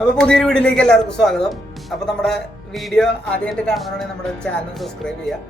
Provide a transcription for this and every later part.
അപ്പോൾ പുതിയൊരു വീഡിയോയിലേക്ക് എല്ലാവർക്കും സ്വാഗതം. അപ്പോൾ നമ്മുടെ വീഡിയോ ആദ്യമായിട്ട് കാണുന്നതാണെങ്കിൽ നമ്മുടെ ചാനൽ സബ്സ്ക്രൈബ് ചെയ്യുക.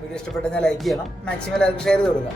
വീഡിയോ ഇഷ്ടപ്പെട്ടെങ്കിൽ ലൈക്ക് ചെയ്യണം. മാക്സിമം എല്ലാവർക്കും ഷെയർ ചെയ്ത് കൊടുക്കുക.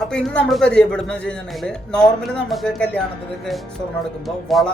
അപ്പോൾ ഇന്ന് നമ്മൾ പരിചയപ്പെടുന്നത് വെച്ച് കഴിഞ്ഞിട്ടുണ്ടെങ്കിൽ നോർമലി നമുക്ക് കല്യാണത്തിലൊക്കെ സ്വർണം എടുക്കുമ്പോൾ വള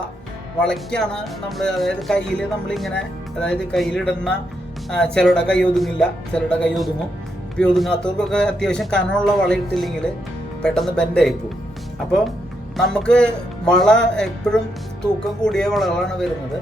വളയ്ക്കാണ് നമ്മൾ അതായത് കയ്യിൽ നമ്മളിങ്ങനെ അതായത് കയ്യിലിടുന്ന ചിലരുടെ കൈ ഒതുങ്ങില്ല ചിലരുടെ കൈ ഒതുങ്ങും. ഇപ്പോൾ ഒതുങ്ങാത്തവർക്കൊക്കെ അത്യാവശ്യം കനമുള്ള വള ഇട്ടില്ലെങ്കിൽ പെട്ടെന്ന് ബെൻഡായി പോകും അപ്പോൾ നമുക്ക് വള എപ്പോഴും തൂക്കം കൂടിയ വളകളാണ് വരുന്നത്.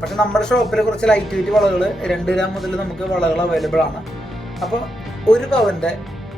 പക്ഷെ നമ്മുടെ ഷോപ്പിൽ കുറച്ച് ലൈറ്റ് വെയിറ്റ് വളകൾ രണ്ട് ഗ്രാം മുതൽ നമുക്ക് വളകൾ അവൈലബിൾ ആണ്. അപ്പോൾ ഒരു പവന്റെ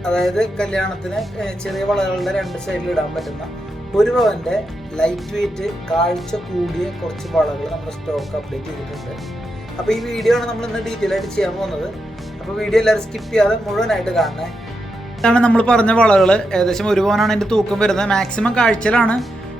അതായത് കല്യാണത്തിന് ചെറിയ വളകളുടെ രണ്ട് സൈഡിൽ ഇടാൻ പറ്റുന്ന ഒരു പവന്റെ ലൈറ്റ് വെയിറ്റ് കാഴ്ച കൂടിയ കുറച്ച് വളകൾ നമ്മുടെ സ്റ്റോക്ക് അപ്ഡേറ്റ് ചെയ്തിട്ടുണ്ട്. അപ്പോൾ ഈ വീഡിയോ ആണ് നമ്മൾ ഇന്ന് ഡീറ്റെയിൽ ആയിട്ട് ചെയ്യാൻ പോകുന്നത്. അപ്പോൾ വീഡിയോ എല്ലാവരും സ്കിപ്പ് ചെയ്യാതെ മുഴുവനായിട്ട് കാണണേ. ഇതാണ് നമ്മൾ പറഞ്ഞ വളകൾ ഏകദേശം ഒരു പവനാണ് അതിന്റെ തൂക്കം വരുന്നത്. മാക്സിമം കാഴ്ചയിലാണ്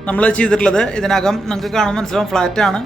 നമ്മൾ ചെയ്തിട്ടുള്ളത്. ഇതിനകം നിങ്ങൾക്ക് കാണാൻ മനസ്സിലാവും ഫ്ലാറ്റാണ്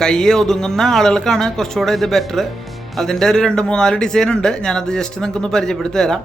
കൈ ഒതുങ്ങുന്ന ആളുകൾക്കാണ് കുറച്ചുകൂടെ ഇത് ബെറ്റർ അതിന്റെ ഒരു രണ്ട് മൂന്നാൽ ഡിസൈൻ ഉണ്ട്. ഞാനത് ജസ്റ്റ് നിങ്ങൾക്കൊന്ന് പരിചയപ്പെടുത്തി തരാം.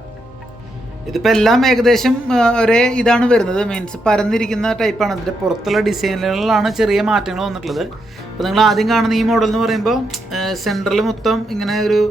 ഇതിപ്പോൾ എല്ലാം ഏകദേശം ഒരേ ഇതാണ് വരുന്നത്. മീൻസ് പരന്നിരിക്കുന്ന ടൈപ്പാണ് അതിന്റെ പുറത്തുള്ള ഡിസൈനുകളിലാണ് ചെറിയ മാറ്റങ്ങൾ വന്നിട്ടുള്ളത്. അപ്പോൾ നിങ്ങൾ ആദ്യം കാണുന്ന ഈ മോഡൽ എന്ന് പറയുമ്പോൾ സെന്ററിൽ മൊത്തം ഇങ്ങനെ ഒരു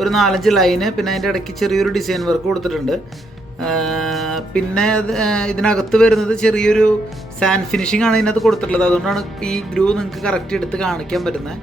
ഒരു നാലഞ്ച് ലൈന് പിന്നെ അതിന്റെ ഇടയ്ക്ക് ചെറിയൊരു ഡിസൈൻ വർക്ക് കൊടുത്തിട്ടുണ്ട്. പിന്നെ ഇതിനകത്ത് വരുന്നത് ചെറിയൊരു സാൻഡ് ഫിനിഷിംഗ് ആണ് ഇതിനകത്ത് കൊടുത്തിട്ടുള്ളത്. അതുകൊണ്ടാണ് ഈ ഗ്രൂ നിങ്ങൾക്ക് കറക്റ്റ് എടുത്ത് കാണിക്കാൻ പറ്റുന്നത്.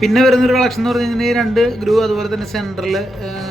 പിന്നെ വരുന്നൊരു കളക്ഷൻ എന്ന് പറഞ്ഞു കഴിഞ്ഞാൽ രണ്ട് ഗ്രൂ അതുപോലെ തന്നെ സെന്ററിൽ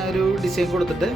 ഒരു ഡിസൈൻ കൊടുത്തിട്ട്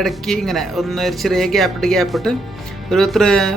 ഇടയ്ക്ക് ഇങ്ങനെ ഒന്ന് ചെറിയ ഗ്യാപ്പിട്ട് ഗ്യാപ്പിട്ട് ഒരു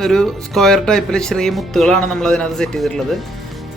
ഒരു സ്ക്വയർ ടൈപ്പിൽ ചെറിയ മുത്തുകളാണ് നമ്മൾ അതിനകത്ത് സെറ്റ് ചെയ്തിട്ടുള്ളത്.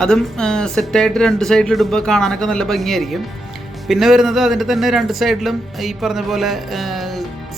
അതും സെറ്റായിട്ട് രണ്ട് സൈഡിൽ ഇടുമ്പോൾ കാണാനൊക്കെ നല്ല ഭംഗിയായിരിക്കും. പിന്നെ വരുന്നത് അതിന്റെ തന്നെ രണ്ട് സൈഡിലും ഈ പറഞ്ഞ പോലെ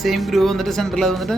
സെയിം ഗ്രൂ വന്നിട്ട് സെന്ററിൽ വന്നിട്ട്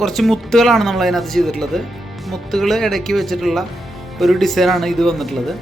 കുറച്ച് മുത്തുകളാണ് നമ്മൾ അതിനകത്ത് ചെയ്തിട്ടുള്ളത്. മുത്തുകൾ ഇടയ്ക്ക് വെച്ചിട്ടുള്ള ഒരു ഡിസൈനാണ് ഇത് വന്നിട്ടുള്ളത്.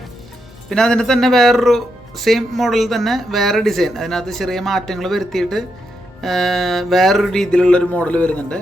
പിന്നെ അതിന്റെ തന്നെ വേറൊരു സെയിം മോഡൽ തന്നെ വേറെ ഡിസൈൻ അതിനകത്ത് ചെറിയ മാറ്റങ്ങൾ വരുത്തിയിട്ട് വേറൊരു രീതിയിലുള്ളൊരു മോഡൽ വരുന്നുണ്ട്.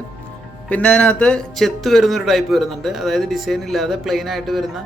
പിന്നെ അതിനകത്ത് ചെത്ത് വരുന്നൊരു ടൈപ്പ് വരുന്നുണ്ട്. അതായത് ഡിസൈൻ ഇല്ലാതെ പ്ലെയിനായിട്ട് വരുന്ന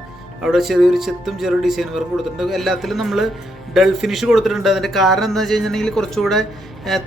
അവിടെ ചെറിയൊരു ചെത്തും ചെറിയ ഡിസൈൻ വർക്ക് കൊടുത്തിട്ടുണ്ട്. എല്ലാത്തിലും നമ്മൾ ഡൾ ഫിനിഷ് കൊടുത്തിട്ടുണ്ട്. അതിന്റെ കാരണം എന്താ വെച്ച് കഴിഞ്ഞിട്ടുണ്ടെങ്കിൽ കുറച്ചുകൂടെ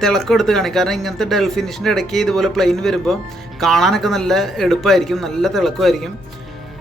തിളക്കം എടുത്ത് കാണിക്കും കാരണം ഇങ്ങനത്തെ ഡൾ ഫിനിഷിന്റെ ഇടയ്ക്ക് ഇതുപോലെ പ്ലെയിൻ വരുമ്പോൾ കാണാനൊക്കെ നല്ല എടുപ്പായിരിക്കും നല്ല തിളക്കമായിരിക്കും.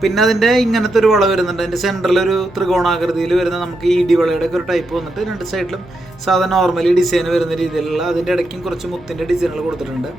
പിന്നെ അതിന്റെ ഇങ്ങനത്തെ ഒരു വള വരുന്നുണ്ട്. അതിന്റെ സെന്ററിൽ ഒരു ത്രികോണാകൃതിയിൽ വരുന്ന നമുക്ക് ഈ ഇടിവളയുടെ ഒക്കെ ഒരു ടൈപ്പ് വന്നിട്ട് രണ്ട് സൈഡിലും സാധാരണ നോർമലി ഡിസൈൻ വരുന്ന രീതിയിലുള്ള അതിന്റെ ഇടയ്ക്കും കുറച്ച് മുത്തിന്റെ ഡിസൈനുകൾ കൊടുത്തിട്ടുണ്ട്.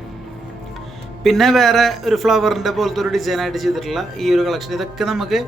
പിന്നെ വേറെ ഒരു ഫ്ലവറിന്റെ പോലത്തെ ഒരു ഡിസൈനായിട്ട് ചെയ്തിട്ടുള്ള ഈ ഒരു കളക്ഷൻ ഇതൊക്കെ നമുക്ക്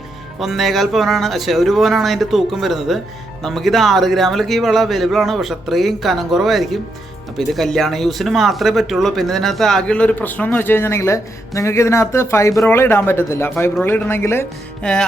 ഒന്നേകാൽ പവനാണ് പക്ഷേ ഒരു പവനാണ് അതിന്റെ തൂക്കം വരുന്നത്. നമുക്കിത് ആറ് ഗ്രാമിലൊക്കെ ഈ വള അവൈലബിൾ ആണ് പക്ഷെ അത്രയും കനം കുറവായിരിക്കും. അപ്പോൾ ഇത് കല്യാണ യൂസിന് മാത്രമേ പറ്റുള്ളൂ. പിന്നെ ഇതിനകത്ത് ആകെയുള്ള ഒരു പ്രശ്നം എന്ന് വെച്ച് കഴിഞ്ഞിട്ടുണ്ടെങ്കിൽ നിങ്ങൾക്ക് ഇതിനകത്ത് ഫൈബർ റോൾ ഇടാൻ പറ്റത്തില്ല. ഫൈബർ റോൾ ഇടണമെങ്കിൽ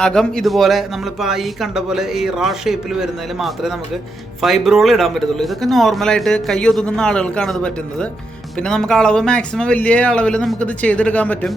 അകം ഇതുപോലെ നമ്മളിപ്പോൾ ഈ കണ്ട പോലെ ഈ റാ ഷേപ്പിൽ വരുന്നതിൽ മാത്രമേ നമുക്ക് ഫൈബർ റോൾ ഇടാൻ പറ്റത്തുള്ളൂ. ഇതൊക്കെ നോർമലായിട്ട് കൈ ഒതുങ്ങുന്ന ആളുകൾക്കാണ് ഇത് പറ്റുന്നത്. പിന്നെ നമുക്ക് അളവ് മാക്സിമം വലിയ അളവിൽ നമുക്കിത് ചെയ്തെടുക്കാൻ പറ്റും.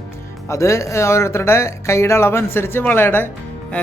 അത് ഓരോരുത്തരുടെ കൈയുടെ അളവ് അനുസരിച്ച് വളയുടെ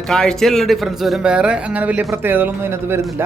കാഴ്ചയിലുള്ള ഡിഫറൻസ് വരും. വേറെ അങ്ങനെ വലിയ പ്രത്യേകതകളൊന്നും ഇതിനകത്ത് വരുന്നില്ല.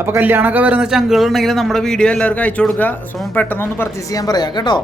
അപ്പോൾ കല്യാണമൊക്കെ വരുന്ന ചങ്കുകളുണ്ടെങ്കിൽ നമ്മുടെ വീഡിയോ എല്ലാവർക്കും അയച്ചു കൊടുക്കുക. സോ പെട്ടെന്നൊന്ന് പർച്ചേസ് ചെയ്യാൻ പറയാം കേട്ടോ?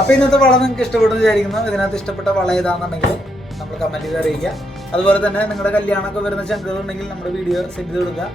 അപ്പോൾ ഇന്നത്തെ വള നിങ്ങൾക്ക് ഇഷ്ടപ്പെടുന്നു വിചാരിക്കുന്നു. ഇതിനകത്ത് ഇഷ്ടപ്പെട്ട വള ഏതാണെന്നുണ്ടെങ്കിൽ നമ്മൾ കമന്റ് ചെയ്ത് അറിയിക്കുക. അതുപോലെ തന്നെ നിങ്ങളുടെ കല്യാണമൊക്കെ വരുന്ന ചങ്കുകളുണ്ടെങ്കിൽ നമ്മുടെ വീഡിയോ സെൻഡ് ചെയ്ത് കൊടുക്കുക.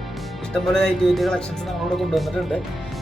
ഇഷ്ടംപോലെ ഐറ്റി ഐറ്റി കളക്ഷൻസ് നമ്മളിവിടെ കൊണ്ടുവന്നിട്ടുണ്ട്.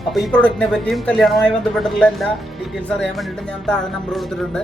അപ്പോൾ ഈ പ്രൊഡക്റ്റിനെ പറ്റിയും കല്യാണവുമായി ബന്ധപ്പെട്ടിട്ടുള്ള എല്ലാ ഡീറ്റെയിൽസ് അറിയാൻ വേണ്ടിയിട്ട് ഞാൻ താഴെ നമ്പർ കൊടുത്തിട്ടുണ്ട്.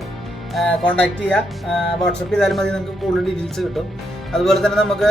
കോൺടാക്ട് ചെയ്യുക. വാട്സപ്പ് ചെയ്താലും മതി നിങ്ങൾക്ക് കൂടുതൽ ഡീറ്റെയിൽസ് കിട്ടും. അതുപോലെ തന്നെ നമുക്ക്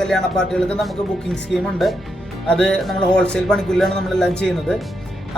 കല്യാണ പാർട്ടികൾക്ക് നമുക്ക് ബുക്കിംഗ് സ്കീമുണ്ട് അത് നമ്മൾ ഹോൾസെയിൽ പണിക്കൂലാണ് നമ്മളെല്ലാം ചെയ്യുന്നത്.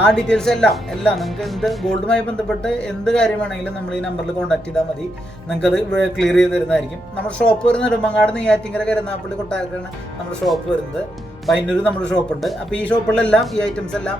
ആ ഡീറ്റെയിൽസ് എല്ലാം എല്ലാം നിങ്ങൾക്ക് എന്ത് ഗോൾഡുമായി ബന്ധപ്പെട്ട് എന്ത് കാര്യം വേണമെങ്കിലും നമ്മൾ ഈ നമ്പറിൽ കോൺടാക്ട് ചെയ്താൽ മതി. നിങ്ങൾക്കത് ക്ലിയർ ചെയ്ത് തരുന്നതായിരിക്കും. നമ്മുടെ ഷോപ്പ് വരുന്ന നെടുമ്പങ്ങാട് നെയ്യാറ്റിങ്കര കരുനാപ്പള്ളി കൊട്ടാരക്കാണ് നമ്മുടെ ഷോപ്പ് വരുന്നത്. പൈനൂർ നമ്മുടെ ഷോപ്പുണ്ട് അപ്പോൾ ഈ ഷോപ്പുകളിലെല്ലാം ഈ ഐറ്റംസ് എല്ലാം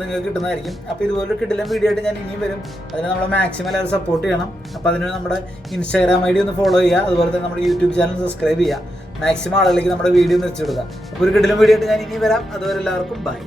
നിങ്ങൾക്ക് കിട്ടുന്നതായിരിക്കും. അപ്പോൾ ഇതുപോലെ കിട്ടില്ല വീഡിയോ ആയിട്ട് ഞാൻ ഇനിയും വരും. അതിന് നമ്മൾ മാക്സിമം എല്ലാവരും സപ്പോർട്ട് ചെയ്യണം. അപ്പോൾ അതിന് നമ്മുടെ ഇൻസ്റ്റാഗ്രാം ഐ ഡി ഒന്ന് ഫോളോ ചെയ്യുക. അതുപോലെ തന്നെ നമ്മുടെ യൂട്യൂബ് ചാനൽ സബ്സ്ക്രൈബ് ചെയ്യുക. മാക്സിമം ആളുകളിലേക്ക് നമ്മുടെ വീഡിയോ നിർത്തി കൊടുക്കുക. അപ്പോൾ ഒരു കിട്ടിലും വീഡിയോ ആയിട്ട് ഞാൻ ഇനി വരാം. അതുവരെ എല്ലാവർക്കും ബൈ